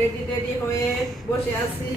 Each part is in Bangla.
রেডি হয়ে বসে আছি।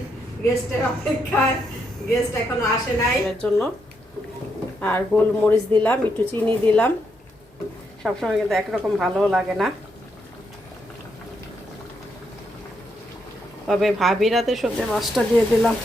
গেস্টের অপেক্ষায়। গেস্ট আসে নাই। এর জন্য। আর গোলমরিচ দিলাম, একটু চিনি দিলাম। সবসময় কিন্তু একরকম ভালো লাগে না। তবে ভাবি রাতে সবজি মাছটা দিয়ে দিলাম।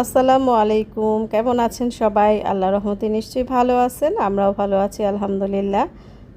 আসসালামু আলাইকুম। কেমন আছেন সবাই? আল্লাহ রহমতে নিশ্চয়ই ভালো আছেন, আমরাও ভালো আছি, আলহামদুলিল্লাহ।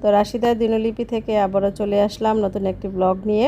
তো রাশিদার দিনলিপি থেকে আবারও চলে আসলাম নতুন একটি ব্লগ নিয়ে।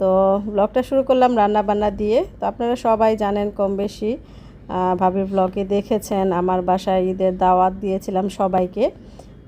তো ব্লগটা শুরু করলাম রান্না বান্না দিয়ে। তো আপনারা সবাই জানেন কম বেশি ভাবির ব্লগে দেখেছেন, আমার বাসায় ঈদের দাওয়াত দিয়েছিলাম সবাইকে।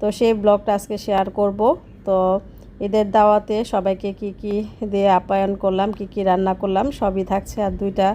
তো সেই ব্লগটা আজকে শেয়ার করব। তো ঈদের দাওয়াতে সবাইকে কি কি দিয়ে আপ্যায়ন করলাম, কি কি রান্না করলাম, সবই থাকছে। আর দুইটা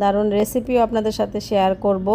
দারুণ রেসিপিও আপনাদের সাথে শেয়ার করব।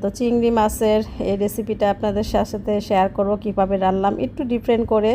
তো চিংড়ি মাছের এই রেসিপিটা আপনাদের সাথে শেয়ার করব কীভাবে রান্নাম। একটু ডিফারেন্ট করে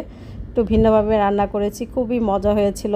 একটু ভিন্নভাবে রান্না করেছি খুবই মজা হয়েছিল।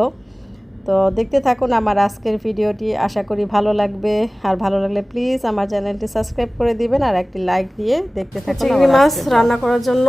তো দেখতে থাকুন আমার আজকের ভিডিওটি আশা করি ভালো লাগবে। আর ভালো লাগলে প্লিজ আমার চ্যানেলটি সাবস্ক্রাইব করে দিবেন আর একটি লাইক দিয়ে দেখতে থাকুন চিংড়ি মাছ রান্না করার জন্য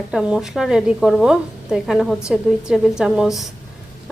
একটা মশলা রেডি করব। তো এখানে হচ্ছে দুই টেবিল চামচ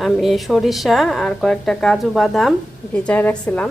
আমি সরিষা আর কয়েকটা কাজু বাদাম ভিজায় রাখছিলাম।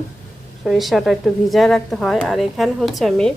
সরিষাটা একটু ভিজায় রাখতে হয়। আর এখানে হচ্ছে আমি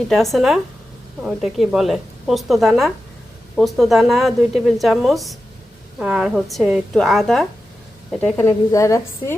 ইটা আছে না? ওইটা কি বলে? পোস্ত দানা। পোস্ত দানা, দুই টেবিল চামচ। আর হচ্ছে একটু আদা। এটা এখানে ভিজায় রাখছি।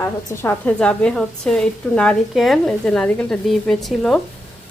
আর হচ্ছে সাথে যাবে হচ্ছে একটু নারিকেল। এই যে নারিকেলটা ডিপে ছিল,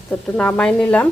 তো একটু নামাই নিলাম।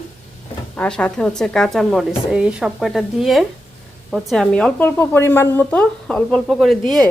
আর সাথে হচ্ছে কাঁচা মরিচ এই সব কয়টা দিয়ে হচ্ছে আমি অল্প অল্প পরিমাণ মতো, অল্প অল্প করে দিয়ে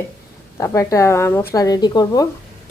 তারপর একটা মশলা রেডি করব।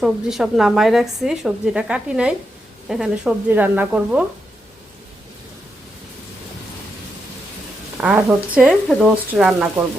সবজি সব নামাই রাখছি, সবজিটা কাটি নাই, এখানে সবজি রান্না করব। আর হচ্ছে রোস্ট রান্না করব।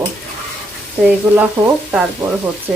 তো এগুলা হোক, তারপর হচ্ছে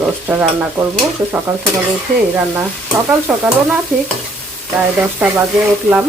রোস্টটা রান্না করব। তো সকাল সকাল উঠে এই রান্না, সকাল সকালও না ঠিক, প্রায় দশটা বাজে উঠলাম।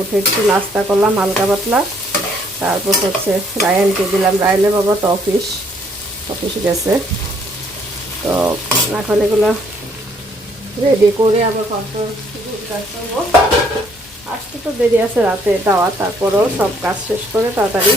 উঠে একটু নাস্তা করলাম, হালকা পাতলা। তারপর হচ্ছে রায়ানকে দিলাম। রায়ানের বাবা তো অফিস, অফিসে গেছে। তো এখন এগুলো রেডি করে আবার কন্ট্রোল কাজ করব। আসতে তো দেরি আছে রাতে দাওয়া তারপরেও সব কাজ শেষ করে তাড়াতাড়ি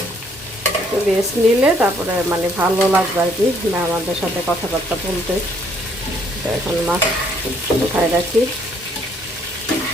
রেস্ট নিলে তারপরে মানে ভালো লাগবে আর কি না আমাদের সাথে কথাবার্তা বলতে। তো এখন মাছ উঠায় রাখি।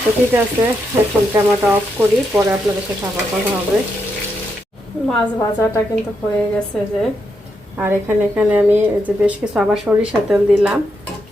তো ঠিক আছে, এখন ক্যামেরাটা অফ করি, পরে আপনাদের সাথে আবার কথা হবে। মাছ ভাজাটা কিন্তু হয়ে গেছে যে আর এখানে এখানে আমি যে বেশ কিছু আবার সরিষা তেল দিলাম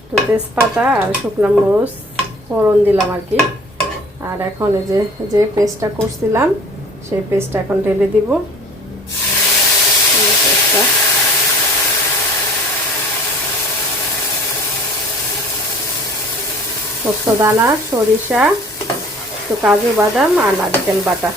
তো তেজপাতা আর শুকনো মরিচ, ফোড়ন দিলাম আর কি। আর এখন যে যে পেস্টটা করছিলাম, সেই পেস্টটা এখন ঢেলে দিব। পেস্টটা দানা, সরিষা, একটু কাজু বাদাম আর নারিকেল বাটা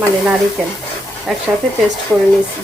মানে নারিকেল, একসাথে পেস্ট করে নিয়েছি।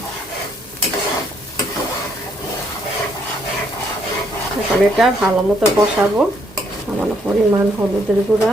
এখন এটা ভালো মতো কষাবো। সামান্য পরিমাণ হলুদের গুঁড়া।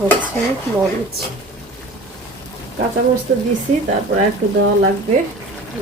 হচ্ছে মরিচ। কাঁচামরিচ তো দিছি, তারপর একটু দেওয়া লাগবে।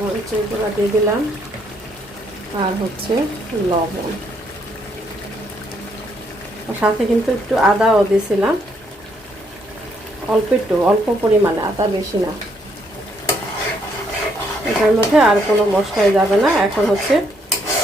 মরিচের গুঁড়া দিয়ে দিলাম। আর হচ্ছে লবণ। সাথে কিন্তু একটু আদাও দিয়েছিলাম অল্প একটু, অল্প পরিমাণে, আদা বেশি না। এটার মধ্যে আর কোনো মশলাই যাবে না। এখন হচ্ছে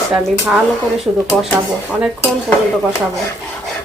এটা আমি ভালো করে শুধু কষাবো। অনেকক্ষণ পর্যন্ত কষাবো।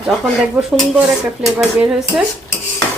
যখন দেখব সুন্দর একটা ফ্লেভার বের হয়েছে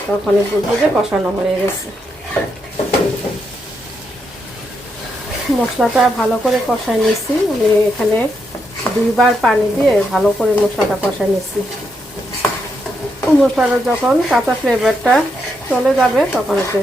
তখনই বুঝব যে কষানো হয়ে গেছে। মশলাটা ভালো করে কষাই নিয়েছি। আমি এখানে দুইবার পানি দিয়ে ভালো করে মশলাটা কষাই নিয়েছি। মশলাটা যখন কাঁচা ফ্লেভারটা চলে যাবে, তখন এতে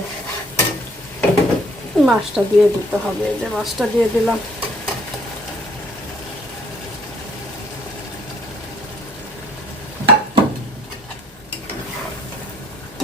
মাছটা দিয়ে দিতে হবে। যে মাছটা দিয়ে দিলাম।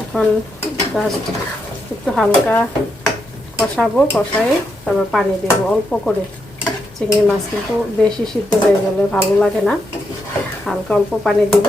এখন একটু হালকা কষাবো কষাই তারপর পানি দেবো। অল্প করে চিংড়ি মাছ কিন্তু বেশি সিদ্ধ হয়ে গেলে ভালো লাগে না। হালকা অল্প পানি দিব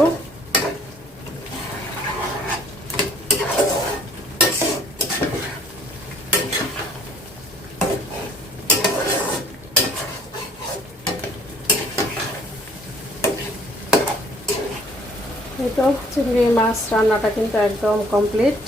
এই তো চিংড়ি মাছ রান্নাটা কিন্তু একদম কমপ্লিট।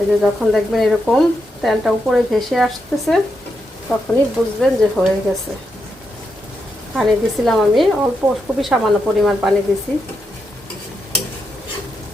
এই যে যখন দেখবেন এরকম তেলটা উপরে ভেসে আসতেছে, তখনই বুঝবেন যে হয়ে গেছে। পানি দিছিলাম আমি, অল্প, খুবই সামান্য পরিমাণ পানি দিছি।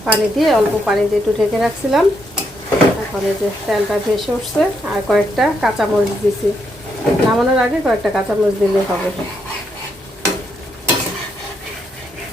পানি দিয়ে অল্প পানি দিয়ে একটু ঢেকে রাখছিলাম। এখন এই যে তেলটা ভেসে উঠছে, আর কয়েকটা কাঁচামরিচ দিছি। নামানোর আগে কয়েকটা কাঁচামরিচ দিলেই হবে।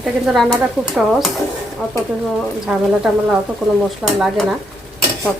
এটা কিন্তু রান্নাটা খুব সহজ। অত কোনো ঝামেলা টামেলা অত কোনো মশলা লাগে না। সব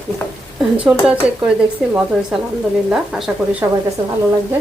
ঝোলটা চেক করে দেখছি, মজা হয়েছে, আলহামদুলিল্লাহ। আশা করি সবার কাছে ভালো লাগবে।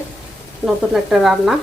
নতুন একটা রান্না।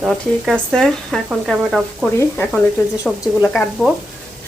তো ঠিক আছে, এখন ক্যামেরা অফ করি। এখন একটু যে সবজিগুলো কাটবো,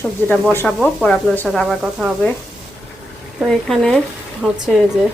সবজিটা বসাবো, পর আপনাদের সাথে আবার কথা হবে। তো এখানে হচ্ছে যে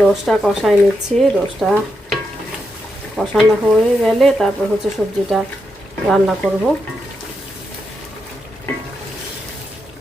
রোস্টটা কষাই নিচ্ছি। রোস্টটা কষানো হয়ে গেলে তারপর হচ্ছে সবজিটা রান্না করব।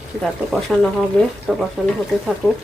সেটা তো কষানো হবে, তো কষানো হতে থাকুক।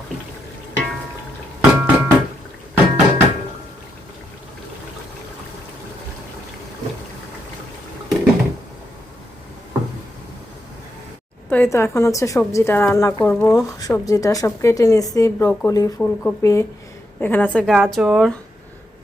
তো এই তো এখন হচ্ছে সবজিটা রান্না করব। সবজিটা সব কেটে নিয়েছি ব্রোকলি, ফুলকপি, এখানে আছে গাজর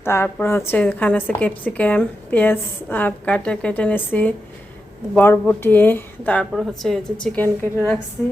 তারপর হচ্ছে এখানে আছে ক্যাপসিকাম, পেঁয়াজ কাটে, কেটে নিয়েছি বরবটি, তারপর হচ্ছে এই যে চিকেন কেটে রাখছি।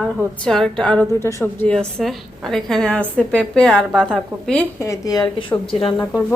আর হচ্ছে আরেকটা আরও দুইটা সবজি আছে। আর এখানে আছে পেঁপে আর বাঁধাকপি, এই দিয়ে আর কি সবজি রান্না করব।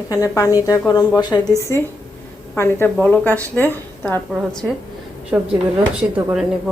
এখানে পানিটা গরম বসাই দিছি। পানিটা বলক আসলে, তারপর হচ্ছে সবজিগুলো সিদ্ধ করে নেব।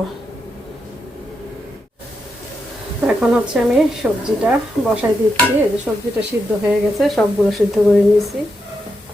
এখন হচ্ছে আমি সবজিটা বসাই দিচ্ছি। এই যে সবজিটা সিদ্ধ হয়ে গেছে, সবগুলো সিদ্ধ করে নিয়েছি।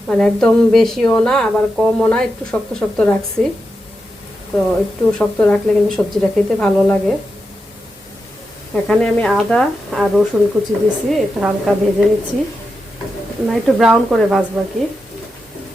মানে একদম বেশিও না, আবার কমও না, একটু শক্ত শক্ত রাখছি। তো একটু শক্ত রাখলে কিন্তু সবজিটা খেতে ভালো লাগে। এখানে আমি আদা আর রসুন কুচি দিছি একটু হালকা ভেজে নিচ্ছি। না, একটু ব্রাউন করে ভাজবো কি।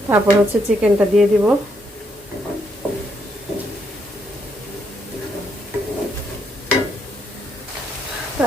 তারপর হচ্ছে চিকেনটা দিয়ে দিব।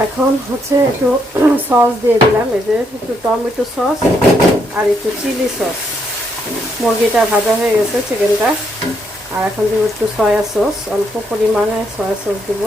এখন হচ্ছে একটু সস দিয়ে দিলাম। এই যে একটু টমেটো সস আর একটু চিলি সস। মুরগিটা ভাজা হয়ে গেছে চিকেনটা। আর এখন দেবো একটু সয়া সস। অল্প পরিমাণে সয়া সস দেব।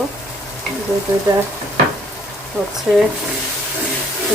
এটা হচ্ছে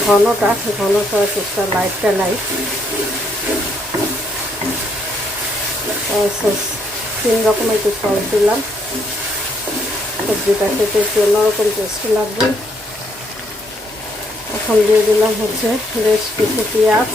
ঘনটা ঘন সয়া সসটা লাইটটা নাই। সয়া সস, তিন রকমের একটু সস দিলাম। সবজিটা খেতে একটু অন্যরকম টেস্টি লাগবে। এখন দিয়ে দিলাম হচ্ছে বেশ কিছু পেঁয়াজ।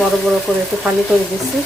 বড় বড় করে একটু ফালি করে দিচ্ছি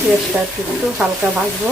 পেঁয়াজটা একটু একটু হালকা ভাজবো।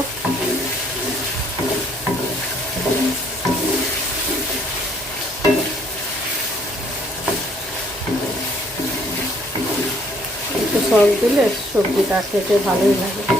একটু সস দিলে সবজিটা খেতে ভালোই লাগে।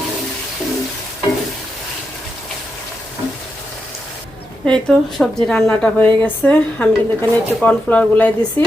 এই তো সবজি রান্নাটা হয়ে গেছে। আমি কিন্তু এখানে একটু কর্নফ্লাওয়ার গুলাই দিছি।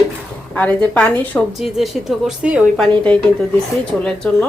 আর এই যে পানি, সবজি যে সিদ্ধ করছি, ওই পানিটাই কিন্তু দিছি ঝোলের জন্য।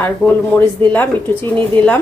আর গোলমরিচ দিলাম, একটু চিনি দিলাম।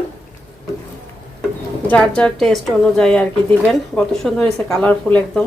যার যার টেস্ট অনুযায়ী আর কি দিবেন। কত সুন্দর হয়েছে কালারফুল একদম।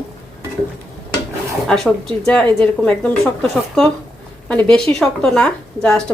আর সবজি যা, এই যেরকম একদম শক্ত শক্ত মানে বেশি শক্ত না জাস্ট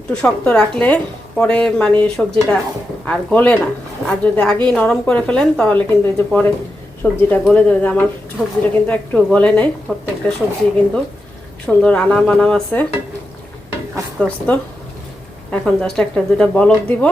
একটু শক্ত রাখলে পরে মানে সবজিটা আর গলে না। আর যদি আগেই নরম করে ফেলেন, তাহলে কিন্তু এই যে পরে সবজিটা গলে যাবে। আমার সবজিটা কিন্তু একটু গলে নেই। প্রত্যেকটা সবজি কিন্তু সুন্দর আনাম আনাম আছে। আস্তে আস্তে। এখন জাস্ট একটা দুটা বলক দিব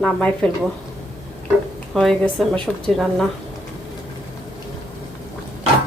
নামাই ফেলব। হয়ে গেছে আমার সবজি রান্না।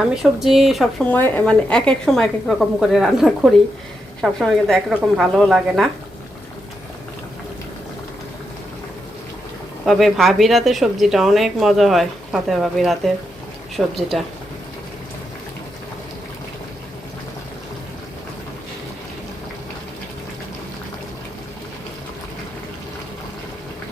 আমি সবজি সব সময় মানে এক এক সময় এক এক রকম করে রান্না করি। সবসময় কিন্তু একরকম ভালো লাগে না। তবে ভাবি রাতে সবজিটা অনেক মজা হয় ফাতে ভাবি রাতে সবজিটা।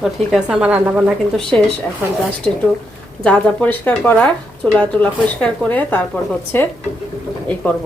তো ঠিক আছে, আমার রান্নাবান্না কিন্তু শেষ। এখন জাস্ট একটু যা যা পরিষ্কার করার, চুলা টুলা পরিষ্কার করে তারপর হচ্ছে এই করব।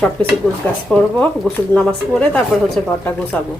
সব কিছু গুছ গাছ করব, গোসল নামাজ পড়ে তারপর হচ্ছে ঘরটা গুছাবো।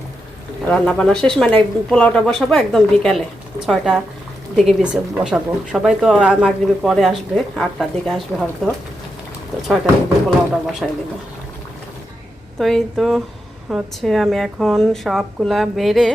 রান্না বান্না শেষ মানে পোলাওটা বসাবো একদম বিকালে, ছয়টা দিকে বসাবো। সবাই তো মাগরিবে পরে আসবে, আটটার দিকে আসবে হয়তো। তো ছয়টার দিকে পোলাওটা বসাই দেবো। তো এই তো হচ্ছে আমি এখন সবগুলা বেড়ে,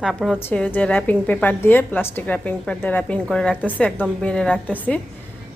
তারপর হচ্ছে যে র্যাপিং পেপার দিয়ে প্লাস্টিক র্যাপিং পেপার দিয়ে র্যাপিং করে রাখতেছি, একদম বেড়ে রাখতেছি।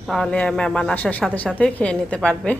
তাহলে মেহমান আসার সাথে সাথে খেয়ে নিতে পারবে।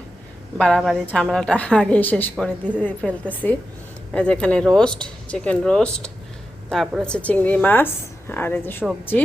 বাড়াবাড়ি ঝামেলাটা আগেই শেষ করে দিয়ে ফেলতেছি। এই যে এখানে রোস্ট, চিকেন রোস্ট, তারপর হচ্ছে চিংড়ি মাছ, আর এই যে সবজি।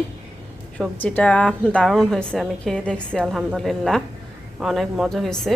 সবজিটা দারুণ হয়েছে, আমি খেয়ে দেখছি, আলহামদুলিল্লাহ। অনেক মজা হয়েছে।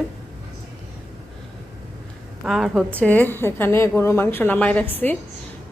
আর হচ্ছে এখানে গরু মাংস নামাই রাখছি।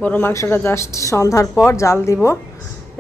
গরু মাংসটা জাস্ট সন্ধ্যার পর জাল দিব।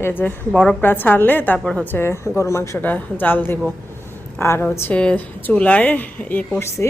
এই যে বরফটা ছাড়লে তারপর হচ্ছে গরু মাংসটা জাল দিব। আর হচ্ছে চুলায় ইয়ে করছি।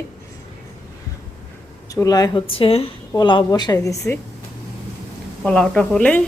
চুলায় হচ্ছে পোলাও বসাই দিছি। পোলাওটা হলেই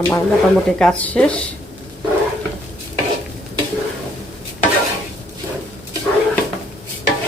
আমার মোটামুটি কাজ শেষ।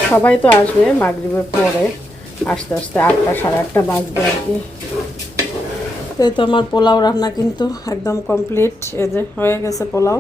সবাই তো আসবে মাগরিবের পরে। আস্তে আস্তে আটটা, সাড়ে আটটা বাজবে আর কি। তো এই তো আমার পোলাও রান্না কিন্তু একদম কমপ্লিট। এ যে হয়ে গেছে পোলাও।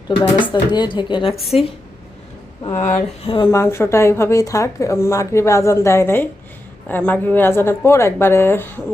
একটু ব্যবস্থা দিয়ে ঢেকে রাখছি। আর মাংসটা এইভাবেই থাক। মাগরিবে আজান দেয় নাই। মাগরিবে আজানের পর একবারে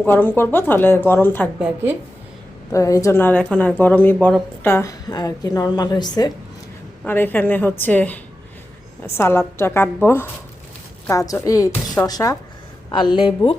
গরম করব, তাহলে গরম থাকবে আর কি। তো এই জন্য আর এখন আর গরমই বরফটা আর কি নর্মাল হয়েছে। আর এখানে হচ্ছে সালাদটা কাটবো কাঁচ এই শশা আর লেবু।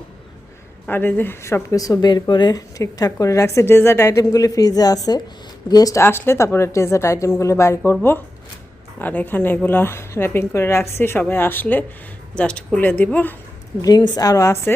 আর এই যে সব কিছু বের করে ঠিকঠাক করে রাখছি। ডেজার্ট আইটেমগুলি ফ্রিজে আছে। গেস্ট আসলে তারপরে ডেজার্ট আইটেমগুলি বাইর করব। আর এখানে এগুলা র্যাপিং করে রাখছি। সবাই আসলে জাস্ট খুলে দিব। ড্রিঙ্কস আরও আছে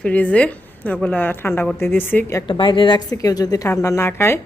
ফ্রিজে, ওগুলা ঠান্ডা করতে দিছি। একটা বাইরে রাখছি, কেউ যদি ঠান্ডা না খায়।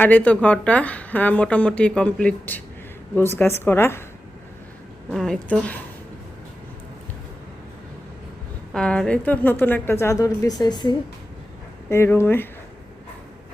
আর এই তো ঘরটা মোটামুটি কমপ্লিট গুছগাছ করা। এই তো। আর এই তো নতুন একটা চাদর বিছাইছি এই রুমে।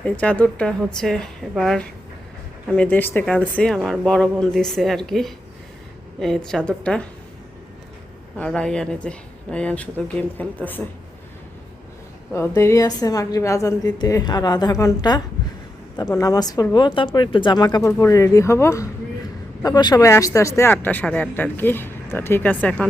এই চাদরটা হচ্ছে এবার আমি দেশ থেকে আনছি, আমার বড় বোন দিছে আর কি এই চাদরটা। আর রায়ান যে, রায়ান শুধু গেম খেলতেছে। তো দেরি আছে মাগরিব আজান দিতে আর আধা ঘণ্টা। তারপর নামাজ পড়ব, তারপর একটু জামা কাপড় পরে রেডি হব। তারপর সবাই আস্তে আস্তে আটটা, সাড়ে আটটা আর কি। তো ঠিক আছে, এখন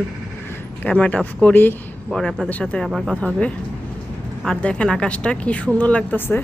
ক্যামেরাটা অফ করি, পরে আপনাদের সাথে আবার কথা হবে। আর দেখেন আকাশটা কি সুন্দর লাগতেছে।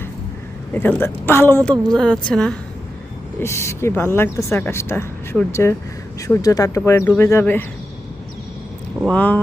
এখান থেকে ভালো মতো বোঝা যাচ্ছে না। ইস, কি ভালো লাগতেছে আকাশটা। সূর্যের, সূর্যটা একটু পরে ডুবে যাবে। ওয়াও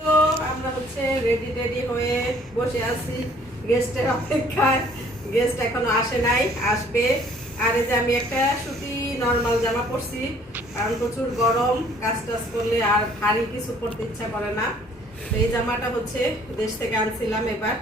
তো আমরা হচ্ছে রেডি টেডি হয়ে বসে আছি গেস্টের অপেক্ষায়। গেস্ট এখনও আসে নাই, আসবে। আর এই আমি একটা সুতি নর্মাল জামা পরছি, কারণ প্রচুর গরম কাজ টাজ করলে আর ভারী কিছু পরতে ইচ্ছা করে না। তো জামাটা হচ্ছে দেশ থেকে আনছিলাম এবার।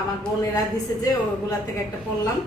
আমার বোনেরা দিছে যে ওগুলা থেকে একটা পরলাম।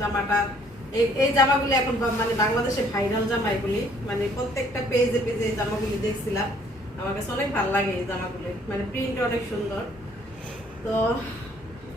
জামাটা এই জামাগুলি এখন মানে বাংলাদেশে ভাইরাল জামা এগুলি মানে প্রত্যেকটা পেজে পেজে এই জামাগুলি দেখছিলাম। আমার কাছে অনেক ভালো লাগে এই জামাগুলি। মানে প্রিন্ট অনেক সুন্দর। তো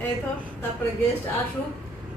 এই তো তারপরে গেস্ট আসুক।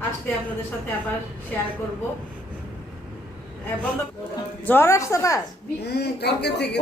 আসতে আপনাদের সাথে আবার শেয়ার করব। জ্বর আসছে না কালকে থেকে।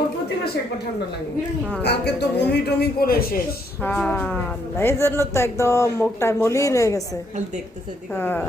কালকে তো বমি টমি করে শেষ। হ্যাঁ এই জন্য তো একদম মুখটা মলিন হয়ে গেছে। হ্যাঁ।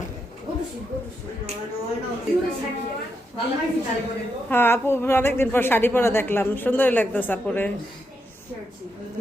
হ্যাঁ আপু, অনেকদিন পর শাড়ি পরা দেখলাম। সুন্দরই লাগতেছে আপুরে।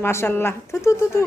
মাশাল্লাহ তু তু তু তু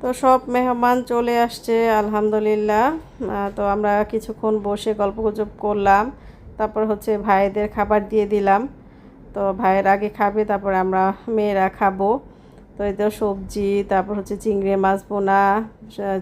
তো সব মেহমান চলে আসছে, আলহামদুলিল্লাহ। তো আমরা কিছুক্ষণ বসে গল্প গুজব করলাম। তারপর হচ্ছে ভাইদের খাবার দিয়ে দিলাম। তো ভাইয়ের আগে খাবে, তারপরে আমরা মেয়েরা খাব। তো এই তো সবজি, তারপর হচ্ছে চিংড়ি মাছ বোনা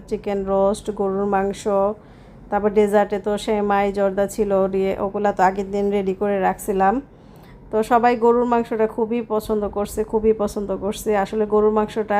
চিকেন রোস্ট গরুর মাংস, তারপর ডেজার্টে তো সেমাই, জর্দা ছিল ওগুলা তো আগের দিন রেডি করে রাখছিলাম। তো সবাই গরুর মাংসটা খুবই পছন্দ করছে, খুবই পছন্দ করছে। আসলে গরুর মাংসটা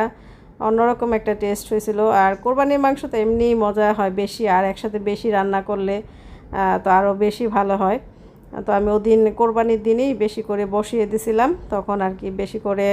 অন্যরকম একটা টেস্ট হয়েছিল। আর কোরবানির মাংস তো এমনি মজা হয়, বেশি, আর একসাথে বেশি রান্না করলে তো আরও বেশি ভালো হয়। তো আমি ওদিন কোরবানির দিনেই বেশি করে বসিয়ে দিছিলাম, তখন আর কি বেশি করে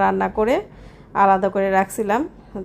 রান্না করে আলাদা করে রাখছিলাম।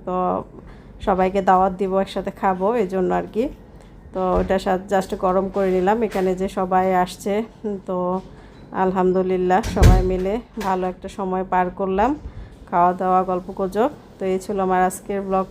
তো সবাইকে দাওয়াত দিব, একসাথে খাব এই জন্য আর কি। তো ওটা জাস্ট গরম করে নিলাম, এখানে যে সবাই আসছে, তো আলহামদুলিল্লাহ সবাই মিলে ভালো একটা সময় পার করলাম। খাওয়া দাওয়া গল্প গুজব তো এই ছিল আমার আজকের ব্লগ